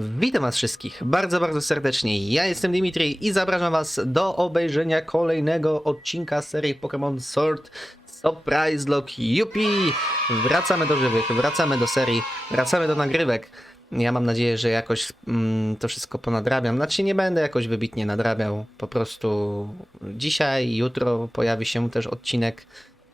Witam was wszystkich bardzo, bardzo serdecznie. Ja jestem Dimitri i zapraszam was do obejrzenia kolejnego odcinka serii Pokémon Sword Surprise Lock Yupi! Wracamy do żywych, wracamy do serii, wracamy do nagrywek. Ja mam nadzieję, że jakoś mm, to wszystko ponadrabiam. Znaczy nie będę jakoś wybitnie nadrabiał. Po prostu dzisiaj, jutro pojawi się też odcinek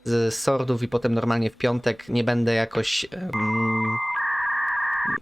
z Sordów i potem normalnie w piątek nie będę jakoś em,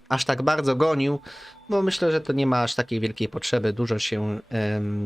aż tak bardzo gonił, bo myślę, że to nie ma aż takiej wielkiej potrzeby. Dużo się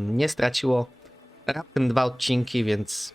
nie straciło. Raptem dwa odcinki, więc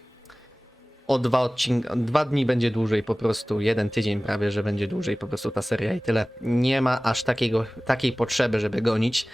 o dwa odcinki, dwa dni będzie dłużej po prostu, jeden tydzień prawie, że będzie dłużej po prostu ta seria i tyle. Nie ma aż takiego, takiej potrzeby, żeby gonić.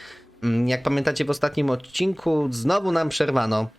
Mm, Jak pamiętacie w ostatnim odcinku znowu nam przerwano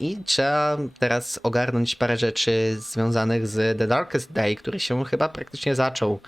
i trzeba teraz ogarnąć parę rzeczy związanych z The Darkest Day, który się chyba praktycznie zaczął.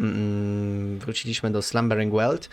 Mm, Wróciliśmy do Slumbering World.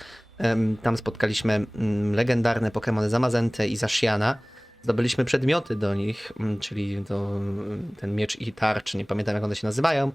Tam spotkaliśmy mm, legendarne Pokémony Zamazente i Zashiana. Zdobyliśmy przedmioty do nich, mm, czyli mm, ten miecz i tarcz, nie pamiętam jak one się nazywają.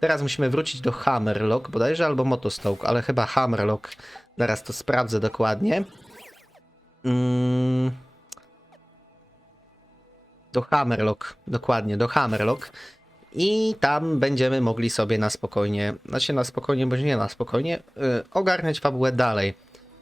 Teraz musimy wrócić do Hammerlock bodajże, albo Motostoke, ale chyba Hammerlock. Zaraz to sprawdzę dokładnie. Mm. Do Hammerlock, dokładnie, do Hammerlock. I tam będziemy mogli sobie na spokojnie, znaczy na spokojnie, bądź nie na spokojnie, y, ogarniać fabułę dalej.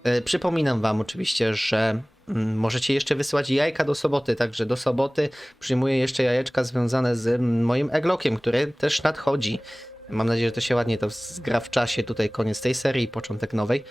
Y, przypominam wam oczywiście, że mm, możecie jeszcze wysyłać jajka do soboty, także do soboty przyjmuję jeszcze jajeczka związane z mm, moim eglockiem, który też nadchodzi. Mam nadzieję, że to się ładnie to zgra w czasie, tutaj koniec tej serii, początek nowej.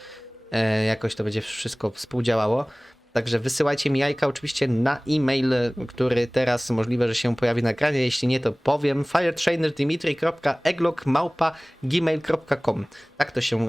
E, jakoś to będzie wszystko współdziałało. Także wysyłajcie mi jajka oczywiście na e-mail, który teraz możliwe, że się pojawi na ekranie. Jeśli nie, to powiem firetrainerdimitri.eglok.gmail.com Tak to się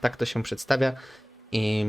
tak to się przedstawia. I,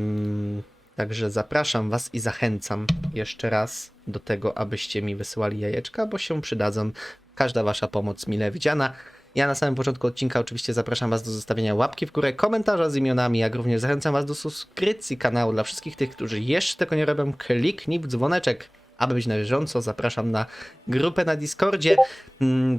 także zapraszam was i zachęcam jeszcze raz do tego, abyście mi wysyłali jajeczka, bo się przydadzą. Każda wasza pomoc mile widziana. Ja na samym początku odcinka oczywiście zapraszam Was do zostawienia łapki w górę, komentarza z imionami, jak również zachęcam Was do subskrypcji kanału. Dla wszystkich tych, którzy jeszcze tego nie robią, kliknij w dzwoneczek, aby być na bieżąco. Zapraszam na grupę na Discordzie. Mm,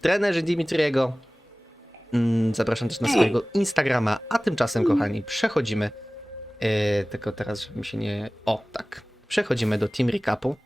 Trenerzy Dimitriego. Mm, Zapraszam też na swojego Instagrama. A tymczasem, kochani, przechodzimy. Yy, tylko teraz, żeby mi się nie. O, tak. Przechodzimy do Team Recapu.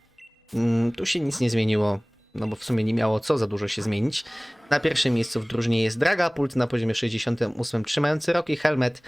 Mm, Tu się nic nie zmieniło no bo w sumie nie miało co za dużo się zmienić. Na pierwszym miejscu w drużynie jest Dragapult na poziomie 68 trzymający Rocky Helmet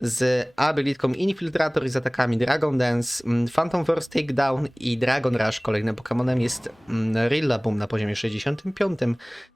z abilitką Infiltrator i z atakami Dragon Dance, mm, Phantom Force Takedown i Dragon Rush. Kolejnym Pokémonem jest mm, Rillaboom na poziomie 65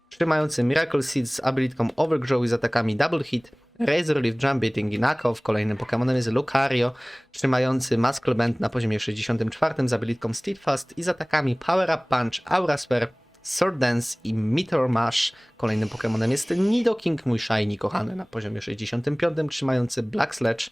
trzymający Miracle Seed z abilitką Overgrow i z atakami Double Hit. Razor Leaf Jump Beating i Knockoff. Kolejnym Pokémonem jest Lucario, trzymający Muscle Band na poziomie 64 z abilitką Steadfast i z atakami Power Up Punch, Aura Sphere, Sword Dance i Meteor Mash. Kolejnym Pokémonem jest Nidoking, mój shiny kochany na poziomie 65, trzymający Black Sledge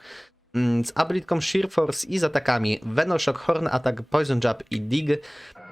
mm, z abilitką Sheer Force i z atakami Venoshock, Horn Attack, Poison Jab i Dig.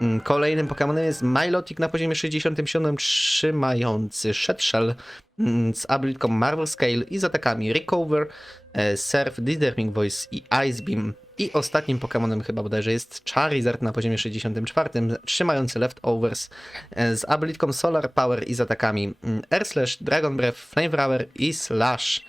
Mm, Kolejnym Pokémonem jest Milotic na poziomie 67, trzymający Shetshell mm, z abilitką Marvel Scale i z atakami Recover, e, Surf, Dithering Voice i Ice Beam. I ostatnim Pokémonem chyba bodajże jest Charizard na poziomie 64, trzymający Leftovers e, z abilitką Solar Power i z atakami mm, Air Slash, Dragon Breath, Flamethrower i Slash.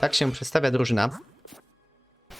Tak się przedstawia drużyna.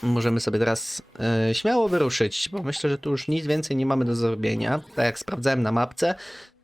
Możemy sobie teraz e, śmiało wyruszyć, bo myślę, że tu już nic więcej nie mamy do zrobienia. Tak jak sprawdzałem na mapce,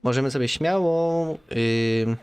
możemy sobie śmiało ym,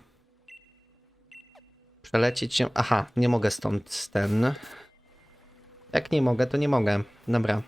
przelecieć się. Aha, nie mogę stąd ten. Jak nie mogę, to nie mogę. Dobra.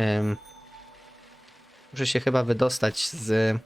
Ym, muszę się chyba wydostać z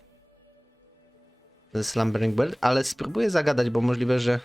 ze Slumbering World, ale spróbuję zagadać, bo możliwe, że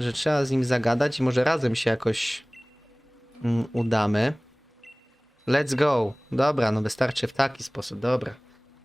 że trzeba z nim zagadać i może razem się jakoś udamy. Let's go. Dobra, no wystarczy w taki sposób, dobra.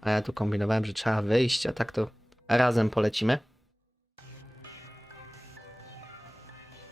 A ja tu kombinowałem, że trzeba wyjść, a tak to razem polecimy.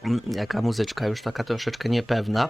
Mm, Jaka muzyczka już taka troszeczkę niepewna.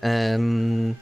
Em,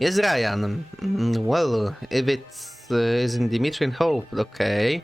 jest Ryan. Mm, Well, if it's uh, is in Dimitri and Hope, okay.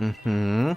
Mhm.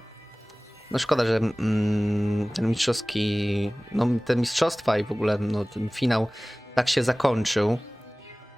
No szkoda, że mm, ten mistrzowski, no te mistrzostwa i w ogóle no, ten finał tak się zakończył.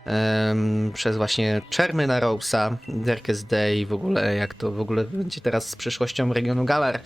em, przez właśnie Czermyna Rosa, Darkest Day, w ogóle jak to w ogóle będzie teraz z przyszłością regionu Galar.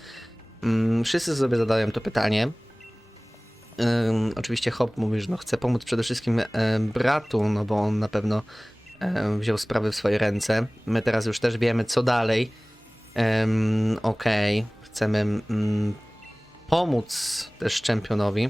Mm, Wszyscy sobie zadają to pytanie. Em, oczywiście Hop mówi, że no chce pomóc przede wszystkim em, bratu, no bo on na pewno em, wziął sprawy w swoje ręce. My teraz już też wiemy, co dalej. Em, Okej, chcemy mm, pomóc też czempionowi.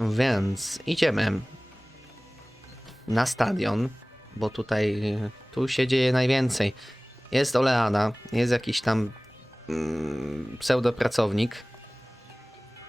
Więc idziemy na stadion, bo tutaj tu się dzieje najwięcej. Jest Oleana, jest jakiś tam mm, pseudopracownik.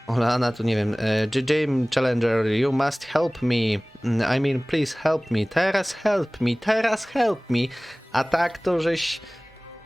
Oleana tu nie wiem. e, Jim Challenger, you must help me. Mm, I mean, please help me. Teraz help me, teraz help me. A tak to żeś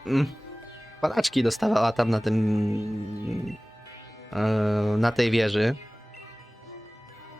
mm, palaczki dostawała tam na tym e, na tej wieży.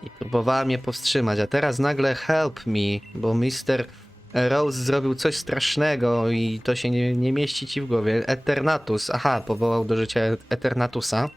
I próbowała mnie powstrzymać, a teraz nagle help me, bo Mr. Rose zrobił coś strasznego i to się nie, nie mieści ci w głowie. Eternatus, aha, powołał do życia Eternatusa.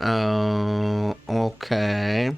Eee, Okej.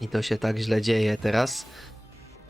I to się tak źle dzieje teraz.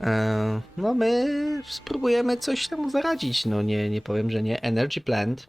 Eee, no my spróbujemy coś temu zaradzić, no nie, nie powiem, że nie. Energy Plant.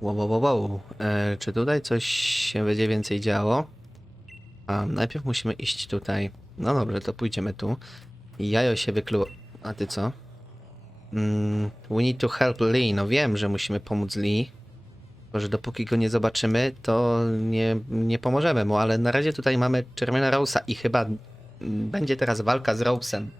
Wow, wow, wow. E, czy tutaj coś się będzie więcej działo? A, najpierw musimy iść tutaj. No dobrze, to pójdziemy tu. Jajo się wykluło. A ty co? Mm, we need to help Lee. No wiem, że musimy pomóc Lee. Że dopóki go nie zobaczymy, to nie, nie pomożemy mu, ale na razie tutaj mamy Czerwona Rosa i chyba będzie teraz walka z Rosem.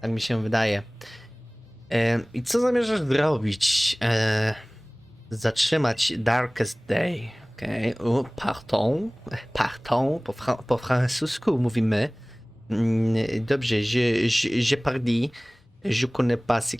Tak mi się wydaje. E, I co zamierzasz zrobić? E, zatrzymać Darkest Day. Okej, okay. pardon, pardon, po, fra po francusku mówimy. Mm, Dobrze, je, je, je parli, je connais pas ces.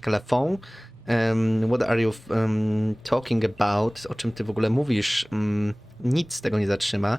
Um, what are you um, talking about? O czym ty w ogóle mówisz? Um, nic z tego nie zatrzyma.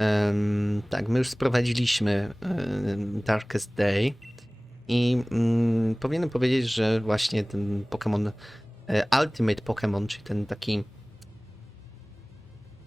Um, tak, my już sprowadziliśmy um, Darkest Day i um, powinienem powiedzieć, że właśnie ten Pokémon e, Ultimate Pokémon, czyli ten taki.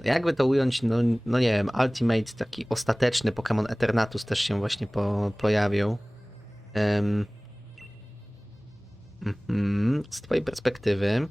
Jakby to ująć, no, no nie wiem, Ultimate, taki ostateczny Pokémon Eternatus też się właśnie po, pojawił. Em, mhm, z twojej perspektywy.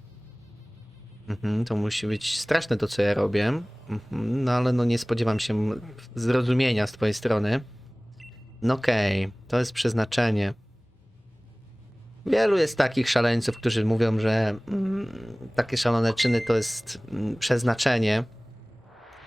Mhm, to musi być straszne to, co ja robię. Mhm, no ale no nie spodziewam się zrozumienia z twojej strony. No okej, to jest przeznaczenie. Wielu jest takich szaleńców, którzy mówią, że mm, takie szalone czyny to jest mm, przeznaczenie.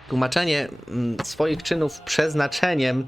Tłumaczenie mm, swoich czynów przeznaczeniem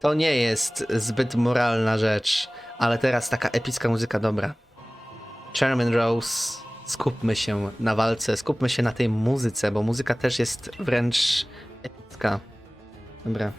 to nie jest zbyt moralna rzecz, ale teraz taka epicka muzyka, dobra. Chairman Rose, skupmy się na walce, skupmy się na tej muzyce, bo muzyka też jest wręcz epicka. Dobra.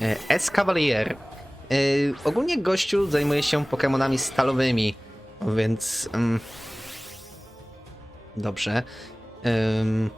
E, S Cavalier. E, ogólnie gościu zajmuje się Pokémonami stalowymi, więc. Mm, dobrze. Ym,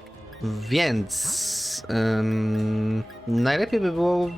więc. ym, najlepiej by było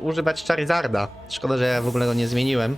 używać Charizarda. Szkoda, że ja w ogóle go nie zmieniłem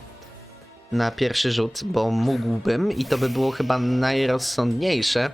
na pierwszy rzut, bo mógłbym i to by było chyba najrozsądniejsze.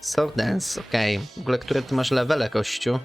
Sword Dance, okej. W ogóle, które ty masz levele, kościu?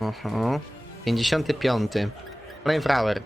Aha. 55. Flamethrower.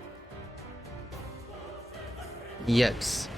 Jeps.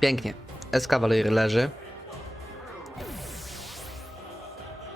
Pięknie. Escavalier leży.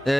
Eee,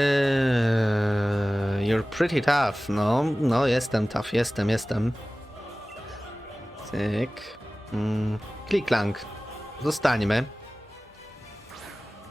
you're pretty tough. No, no, jestem tough, jestem, jestem. Cyk. Mm, Kliklang. Zostańmy.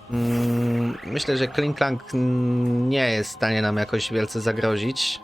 Mm, Myślę, że Klinklang mm, nie jest w stanie nam jakoś wielce zagrozić.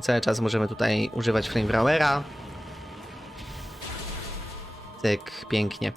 Cały czas możemy tutaj używać Flamerowera. Cyk, pięknie.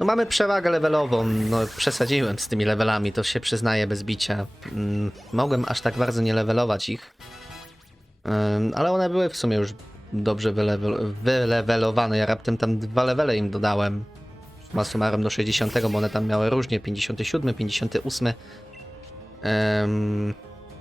No mamy przewagę levelową, no przesadziłem z tymi levelami, to się przyznaję bez bicia. Mm, Mogłem aż tak bardzo nie levelować ich. Ale one były w sumie już dobrze wylewel- wylevelowane. Ja raptem tam dwa levele im dodałem summa summarum do 60, bo one tam miały różnie, 57, 58, em,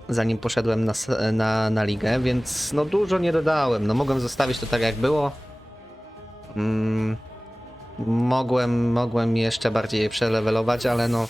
zanim poszedłem na, na, na ligę, więc no dużo nie dodałem, no mogłem zostawić to tak jak było. Mm, Mogłem, mogłem jeszcze bardziej je przelewelować, ale no.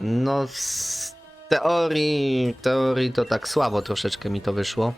No, z teorii, teorii to tak słabo troszeczkę mi to wyszło.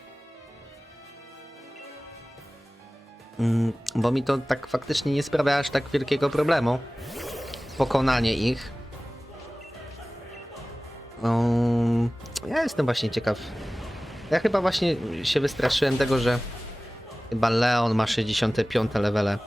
Mm, Bo mi to tak faktycznie nie sprawia aż tak wielkiego problemu. Pokonanie ich. Um, ja jestem właśnie ciekaw. Ja chyba właśnie się wystraszyłem tego, że chyba Leon ma 65 levele.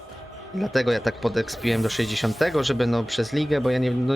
Dlatego ja tak podekspiłem do 60, żeby no przez ligę, bo ja nie. No,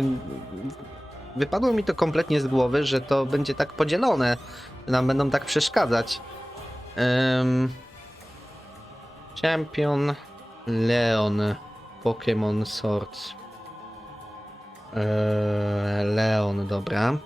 wypadło mi to kompletnie z głowy, że to będzie tak podzielone, nam będą tak przeszkadzać. Em, Champion Leon Pokémon Sword. Eee, Leon, dobra.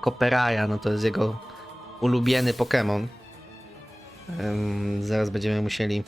Koperaja, no to jest jego ulubiony Pokémon. Em, zaraz będziemy musieli.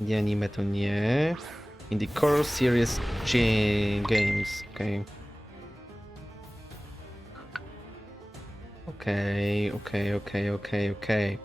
Nie, anime to nie. In the Core Series Games, okej. Okej, okej, okej, okej, okej.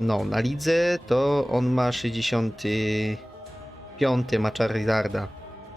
No, na lidze to on ma 65 ma Charizarda.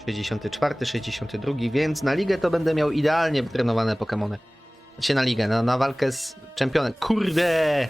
64, 62, więc na ligę to będę miał idealnie wytrenowane Pokémony. Znaczy na ligę, na, na walkę z czempionem. Kurde!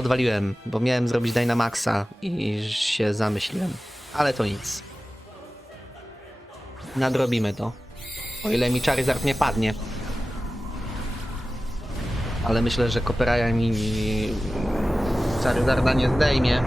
Odwaliłem, bo miałem zrobić Dynamaxa i się zamyśliłem. Ale to nic. Nadrobimy to. O ile mi Charizard nie padnie. Ale myślę, że Koperaja mi Charizarda nie zdejmie.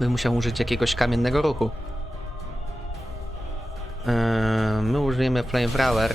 Bym musiał użyć jakiegoś kamiennego ruchu. Eee, my użyjemy Flamethrower.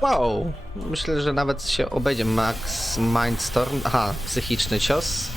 Wow! Myślę, że nawet się obejdzie Max Mindstorm. Aha, psychiczny cios.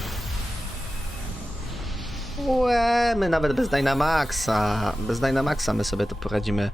Łe, my nawet bez Dynamaxa. Bez Dynamaxa my sobie to poradzimy.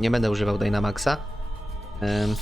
Nie będę używał Dynamaxa. Ym.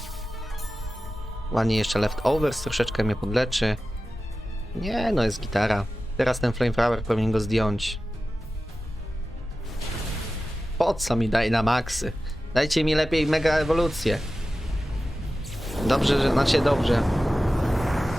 Ładnie jeszcze Leftovers troszeczkę mnie podleczy. Nie, no jest gitara. Teraz ten Flamethrower powinien go zdjąć. Po co mi Dynamaxy? Dajcie mi lepiej mega ewolucję. Dobrze, że znaczy dobrze.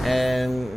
Em,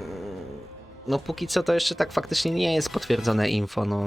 no póki co to jeszcze tak faktycznie nie jest potwierdzone info. No,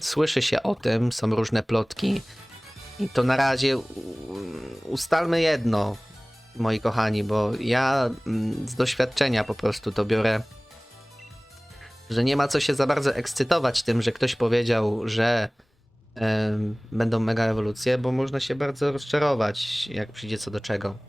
słyszy się o tym, są różne plotki. I to na razie ustalmy jedno, moi kochani, bo ja mm, z doświadczenia po prostu to biorę, że nie ma co się za bardzo ekscytować tym, że ktoś powiedział, że będą mega ewolucje, bo można się bardzo rozczarować, jak przyjdzie co do czego.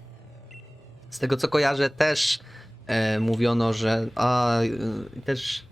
Z tego co kojarzę, też e, mówiono, że a, y, też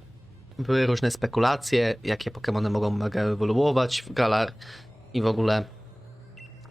były różne spekulacje, jakie Pokémony mogą mega ewoluować w Galar i w ogóle.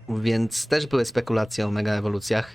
Więc też były spekulacje o mega ewolucjach.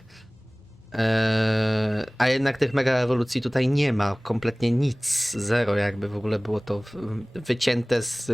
E, a jednak tych mega ewolucji tutaj nie ma, kompletnie nic, zero, jakby w ogóle było to w- wycięte z,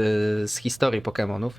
z historii Pokémonów.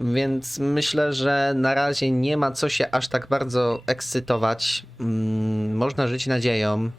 Więc myślę, że na razie nie ma co się aż tak bardzo ekscytować. Mm, Można żyć nadzieją,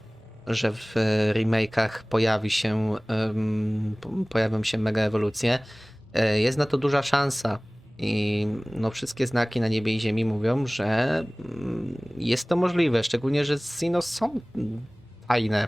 że w e, remake'ach pojawi się, pojawią się mega ewolucje. E, Jest na to duża szansa. I no, wszystkie znaki na niebie i ziemi mówią, że mm, jest to możliwe. Szczególnie, że Sino są fajne.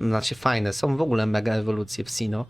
Znaczy fajne, są w ogóle mega ewolucje w Sino.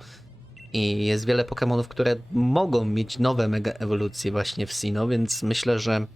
I jest wiele Pokémonów, które mogą mieć nowe mega ewolucje właśnie w Sino, więc myślę, że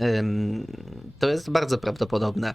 ym, to jest bardzo prawdopodobne.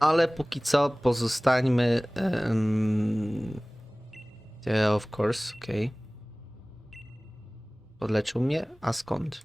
Ale póki co pozostańmy. Um, yeah, of course, okej. Podleczył mnie? A skąd?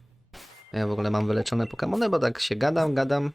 Ja w ogóle mam wyleczone Pokémony, bo tak się gadam, gadam.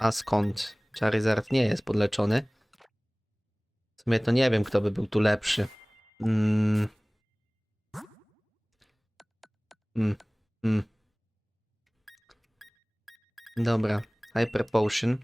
A skąd? Charizard nie jest podleczony. Sumie to nie wiem, kto by był tu lepszy. Mm. Mm. Mm. Dobra, Hyper Potion.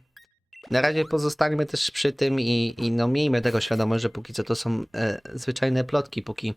Na razie pozostańmy też przy tym i, i no miejmy tego świadomość, że póki co to są e, zwyczajne plotki, póki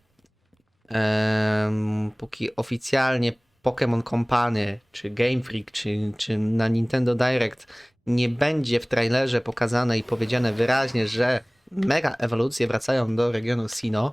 em, póki oficjalnie Pokémon Company, czy Game Freak, czy, czy na Nintendo Direct nie będzie w trailerze pokazane i powiedziane wyraźnie, że mega ewolucje wracają do regionu Sino,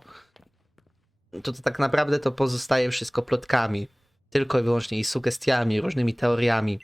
to, to tak naprawdę to pozostaje wszystko plotkami. Tylko i wyłącznie i sugestiami, różnymi teoriami.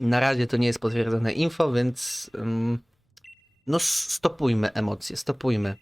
Na razie to nie jest potwierdzone info, więc ym, no stopujmy emocje, stopujmy.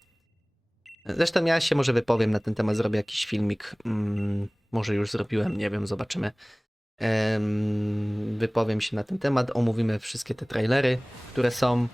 Zresztą ja się może wypowiem na ten temat, zrobię jakiś filmik. Mm, może już zrobiłem, nie wiem, zobaczymy. Em, wypowiem się na ten temat, omówimy wszystkie te trailery, które są.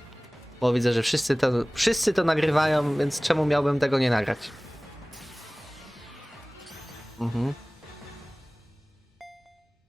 Bo widzę, że wszyscy to, wszyscy to nagrywają, więc czemu miałbym tego nie nagrać? Mhm.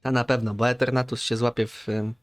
A na pewno, bo Eternatus się złapie w em,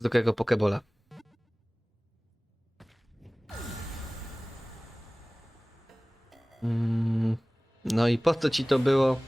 zwykłego Pokebola. Mm, No i po co ci to było?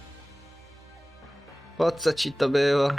Po co ci to było?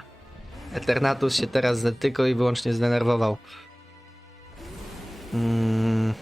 Eternatus się teraz tylko i wyłącznie zdenerwował. Mm.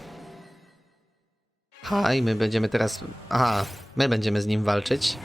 Ha, i my będziemy teraz. Aha, my będziemy z nim walczyć.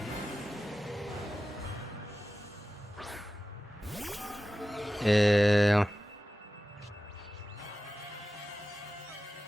Eee...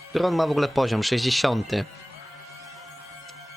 Który on ma w ogóle poziom? 60.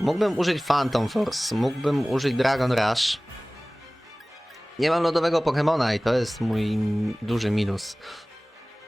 Mógłbym użyć Phantom Force, mógłbym użyć Dragon Rush. Nie mam lodowego Pokemona i to jest mój duży minus.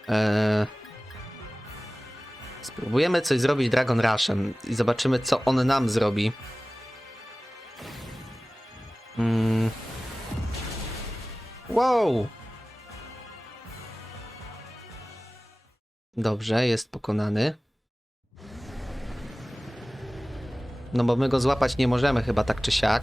Eee... Spróbujemy coś zrobić Dragon Rushem i zobaczymy co on nam zrobi. Mm. Wow! Dobrze, jest pokonany. No bo my go złapać nie możemy chyba tak czy siak.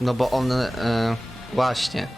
No bo on... E, właśnie.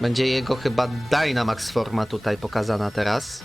Będzie jego chyba Dynamax forma tutaj pokazana teraz.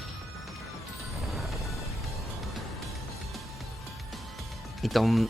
I tą mm,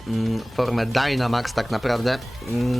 formę Dynamax tak naprawdę,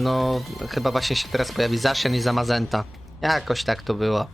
no chyba właśnie się teraz pojawi Zashian i Zamazenta. Jakoś tak to było.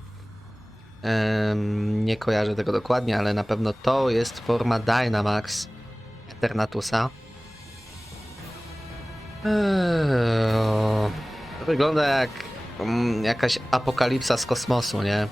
Em, nie kojarzę tego dokładnie, ale na pewno to jest forma Dynamax Eternatusa. Eee, wygląda jak mm, jakaś apokalipsa z kosmosu, nie?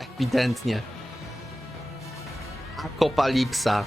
Ewidentnie. Akopalipsa.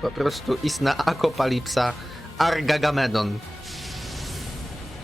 Po prostu istna akopalipsa Argagamedon.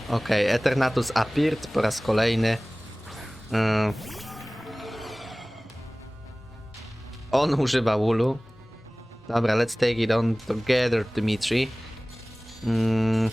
Okej, Eternatus appeared po raz kolejny. Ym. On używa ulu. Dobra, let's take it on together, Dimitri. Mm.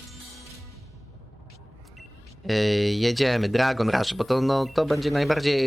Yy, jedziemy, Dragon Rush, bo to, no, to będzie najbardziej...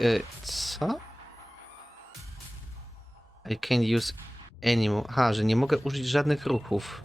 Yy, co? I can't use more. Aha, że nie mogę użyć żadnych ruchów.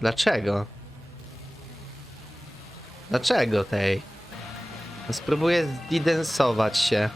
Dlaczego? Dlaczego tej? No, Spróbuję zdidensować się.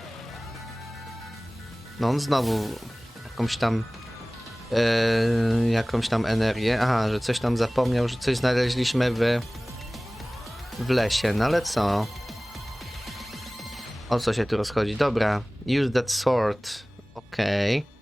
No on znowu jakąś tam yy, jakąś tam energię. Aha, że coś tam zapomniał, że coś znaleźliśmy w w lesie, no ale co? O co się tu rozchodzi? Dobra, use that sword. Okej.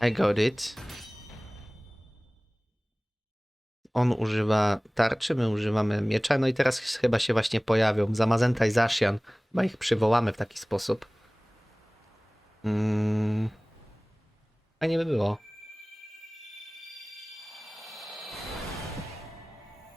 I got it. On używa tarczy, my używamy miecza, no i teraz chyba się właśnie pojawią Zamazenta i Zashian. Chyba ich przywołamy w taki sposób. Mm. A nie by było.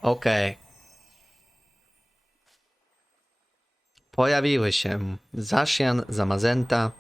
Okej. Pojawiły się Zashian, Zamazenta.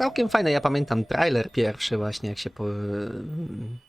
Całkiem fajne, ja pamiętam trailer pierwszy właśnie, jak się po,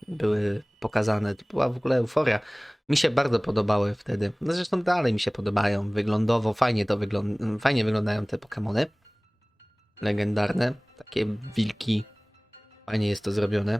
były pokazane. To była w ogóle euforia. Mi się bardzo podobały wtedy. No zresztą dalej mi się podobają. Wyglądowo fajnie to fajnie wyglądają te Pokémony. Legendarne. Takie wilki. Fajnie jest to zrobione.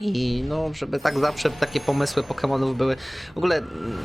I no, żeby tak zawsze takie pomysły Pokémonów były. W ogóle mm,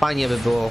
fajnie by było.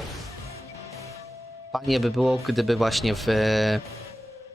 Fajnie by było, gdyby właśnie w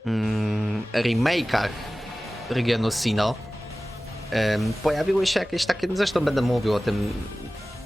mm, remake'ach regionu Sino em, pojawiły się jakieś takie, zresztą będę mówił o tym,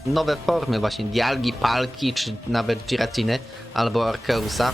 nowe formy właśnie Dialgi, Palki, czy nawet Giratiny albo Arkeusa.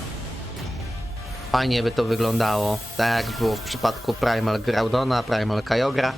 Fajnie by to wyglądało, tak jak było w przypadku Primal Groudona, Primal Kyogre.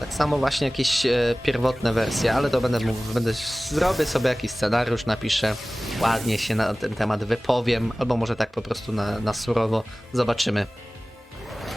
Tak samo właśnie jakieś e, pierwotne wersje, ale to będę, mów- będę zrobię sobie jakiś scenariusz, napiszę, ładnie się na ten temat wypowiem, albo może tak po prostu na, na surowo, zobaczymy.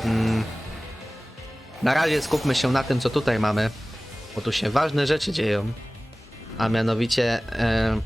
Mm. Na razie skupmy się na tym, co tutaj mamy, bo tu się ważne rzeczy dzieją, a mianowicie e,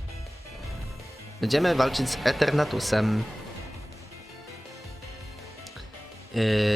Będziemy walczyć z Eternatusem.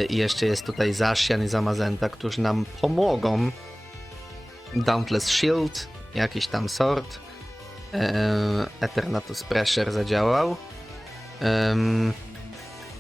I jeszcze jest tutaj Zashian i Zamazenta, którzy nam pomogą. Dauntless Shield, jakiś tam sort. Yy, Eternatus Pressure zadziałał.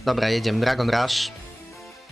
Dobra, jedziemy. Dragon Rush.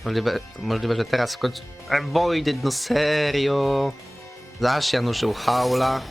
Możliwe, możliwe, że teraz w końcu... Avoided, no serio. Zashian użył Haula.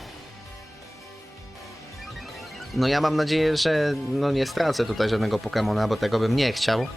No ja mam nadzieję, że no nie stracę tutaj żadnego Pokemona, bo tego bym nie chciał.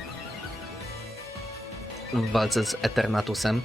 W walce z Eternatusem.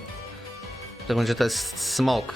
To że to jest smok.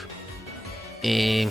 I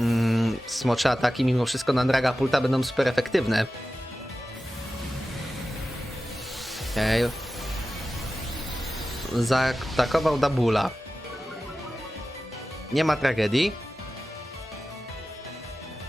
mm, smocze ataki mimo wszystko na Dragapulta będą super efektywne. Okej. Zaatakował Dabula. Nie ma tragedii.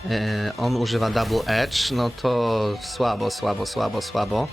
E, on używa Double Edge, no to słabo, słabo, słabo, słabo.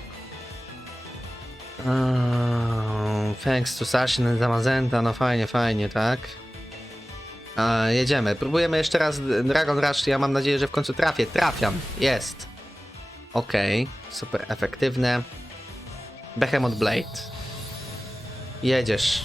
Eee, Thanks to Sashin Zamazenta, no fajnie, fajnie, tak? E, jedziemy, próbujemy jeszcze raz Dragon Rush, ja mam nadzieję, że w końcu trafię, trafiam, jest. Okej, super efektywne. Behemoth Blade. Jedziesz.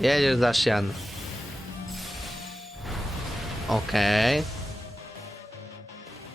Jedziesz, Zashian. Okej.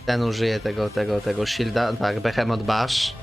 Ten użyje tego, tego, tego shielda. Tak, Behemoth Bash.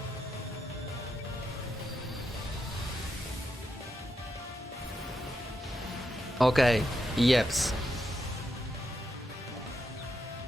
Okej, jeps.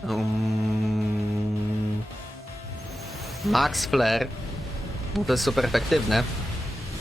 Um, Max Flare. To jest super efektywne.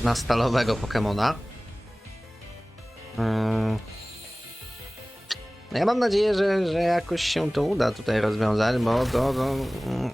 Na stalowego Pokemona. No ja mam nadzieję, że, że jakoś się to uda tutaj rozwiązać, bo to, to mm,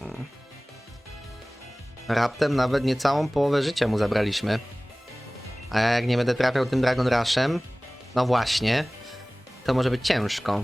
raptem nawet nie całą połowę życia mu zabraliśmy. A jak nie będę trafiał tym Dragon Rushem, no właśnie, to może być ciężko.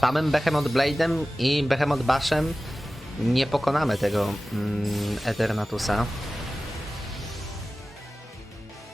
Samym Behemoth Blade'em i Behemoth Bashem nie pokonamy tego mm, Eternatusa.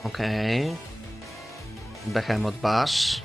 Okej. Behemoth Bash.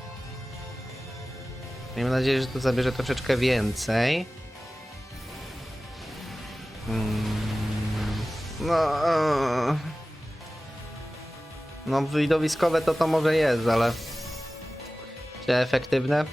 Miejmy nadzieję, że to zabierze troszeczkę więcej. Mm, No. e. No, widowiskowe to to może jest, ale. Efektywne?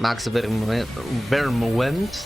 Max Verm- Vermwind.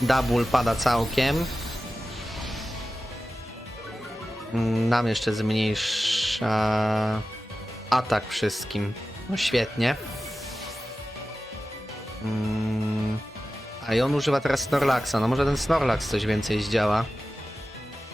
Double pada całkiem. Mm, Nam jeszcze zmniejsza atak wszystkim. No świetnie. Mm, A i on używa teraz Snorlaxa. No może ten Snorlax coś więcej zdziała.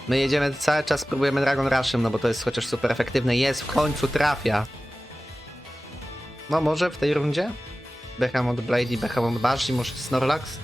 My jedziemy cały czas, próbujemy Dragon Rushem, no bo to jest chociaż super efektywne. Jest, w końcu trafia. No może w tej rundzie? Behemoth Blade i Behemoth Bash i może Snorlax?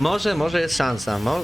Może, może jest szansa. Mo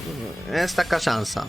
jest taka szansa.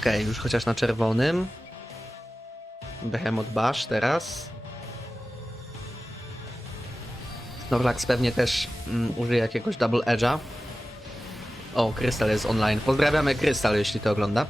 Okej, już chociaż na czerwonym. Behemoth Bash teraz. Snorlax pewnie też mm, użyje jakiegoś Double Edge'a. O, Krystal jest online. Pozdrawiamy Krystal, jeśli to ogląda.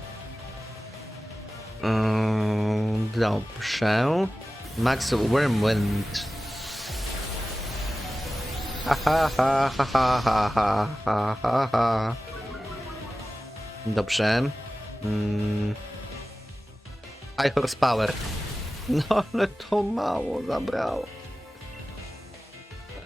Ym, dobrze. Max Wormwind. Dobrze. Hmm. High horsepower. No ale to mało zabrało.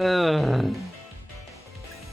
Eee.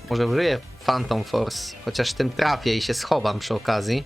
Może użyję Phantom Force, chociaż tym trafię i się schowam przy okazji.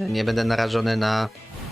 Nie będę narażony na,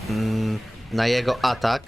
mm, na jego atak.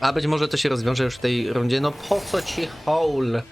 A być może to się rozwiąże już w tej rundzie. No po co ci Howl?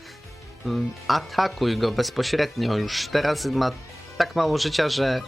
Mm, Atakuj go bezpośrednio już. Teraz ma tak mało życia, że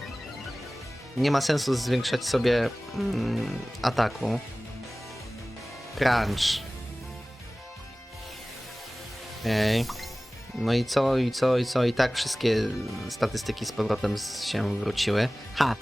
nie ma sensu zwiększać sobie mm, ataku. Crunch. Okej. No i co, i co, i co? I tak wszystkie statystyki z powrotem się wróciły. Ha!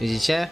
Widzicie?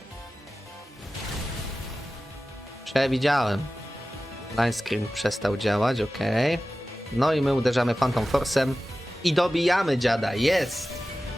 Przewidziałem. Line przestał działać, ok. No i my uderzamy Phantom Force'em i dobijamy dziada. Jest!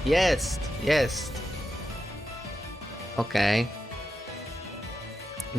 Jest! Jest! Okej.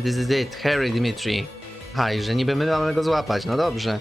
This is it, Harry Dimitri. Ha, i że niby my mamy go złapać, no dobrze.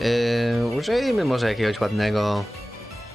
Yy, użyjmy może jakiegoś ładnego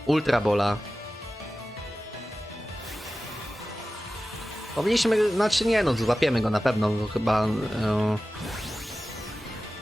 Ultra Bola. Powinniśmy, znaczy nie no, złapiemy go na pewno, chyba... Yy,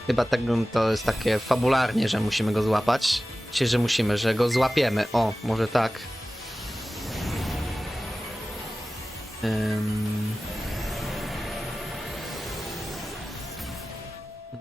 chyba tak, to jest takie fabularnie, że musimy go złapać. Czy że musimy, że go złapiemy. O, może tak.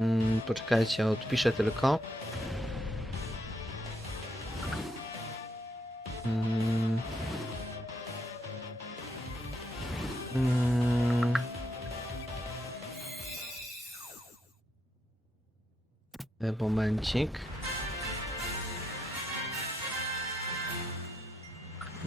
Mm, poczekajcie, odpiszę tylko.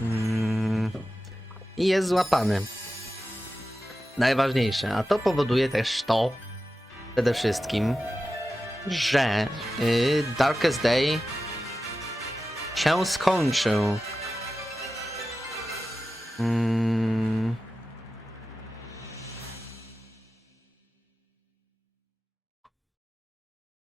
Mm. I jest złapany. Najważniejsze, a to powoduje też to, przede wszystkim, że y, Darkest Day się skończył.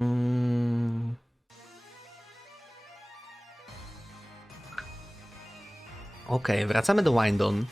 Mm. Okej, wracamy do Windon.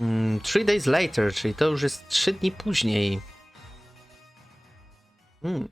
Mm, three days later, czyli to już jest trzy dni później. Hmm.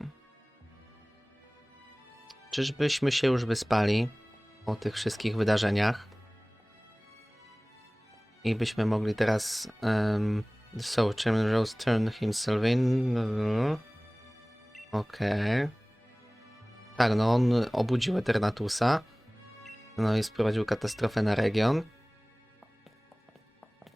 Czyżbyśmy się już wyspali o tych wszystkich wydarzeniach? I byśmy mogli teraz. Um, so, Chairman Rose turn himself in. Okej. Tak, no on obudził Eternatusa. No i sprowadził katastrofę na region.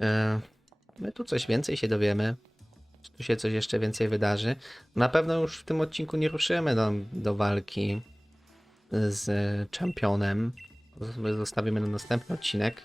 E, My tu coś więcej się dowiemy. Czy tu się coś jeszcze więcej wydarzy. Na pewno już w tym odcinku nie ruszymy do, do walki z czempionem. Zostawimy na następny odcinek.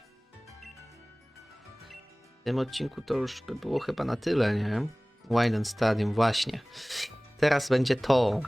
Tym odcinku to już by było chyba na tyle, nie? Widen Stadium, właśnie. Teraz będzie to.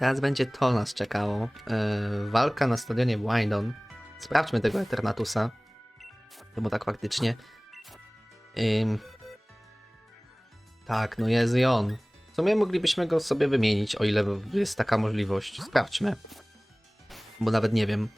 Teraz będzie to nas czekało. Yy, walka na stadionie Windon. Sprawdźmy tego Eternatusa. Bo tak faktycznie. Ym, tak, no jest i on. W sumie moglibyśmy go sobie wymienić, o ile jest taka możliwość. Sprawdźmy. Bo nawet nie wiem.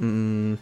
Mm.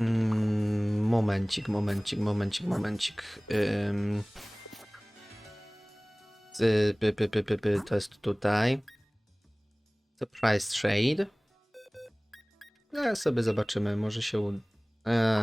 Mm, momencik, momencik, momencik, momencik. Ym. Z- Py, py, py, py, py, to jest tutaj. Surprise trade. No, sobie zobaczymy, może się uda.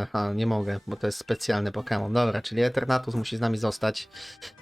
Aha, nie mogę, bo to jest specjalny Pokémon. Dobra, czyli Eternatus musi z nami zostać.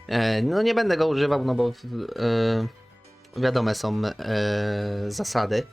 E, no nie będę go używał, no bo e, wiadome są e, zasady.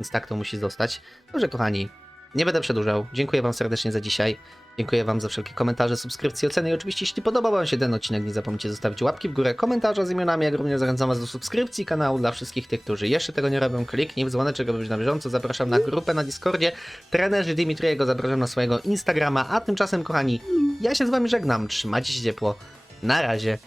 Więc tak to musi zostać. Dobrze, kochani, nie będę przedłużał. Dziękuję Wam serdecznie za dzisiaj. Dziękuję Wam za wszelkie komentarze, subskrypcje, oceny i oczywiście jeśli podobał Wam się ten odcinek, nie zapomnijcie zostawić łapki w górę, komentarza z imionami, jak również zachęcam Was do subskrypcji kanału dla wszystkich tych, którzy jeszcze tego nie robią. Kliknij w dzwoneczek, aby być na bieżąco. Zapraszam na grupę na Discordzie. Trenerzy Dimitriego zapraszam na swojego Instagrama, a tymczasem, kochani, ja się z Wami żegnam. Trzymajcie się ciepło. Na razie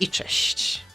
i cześć.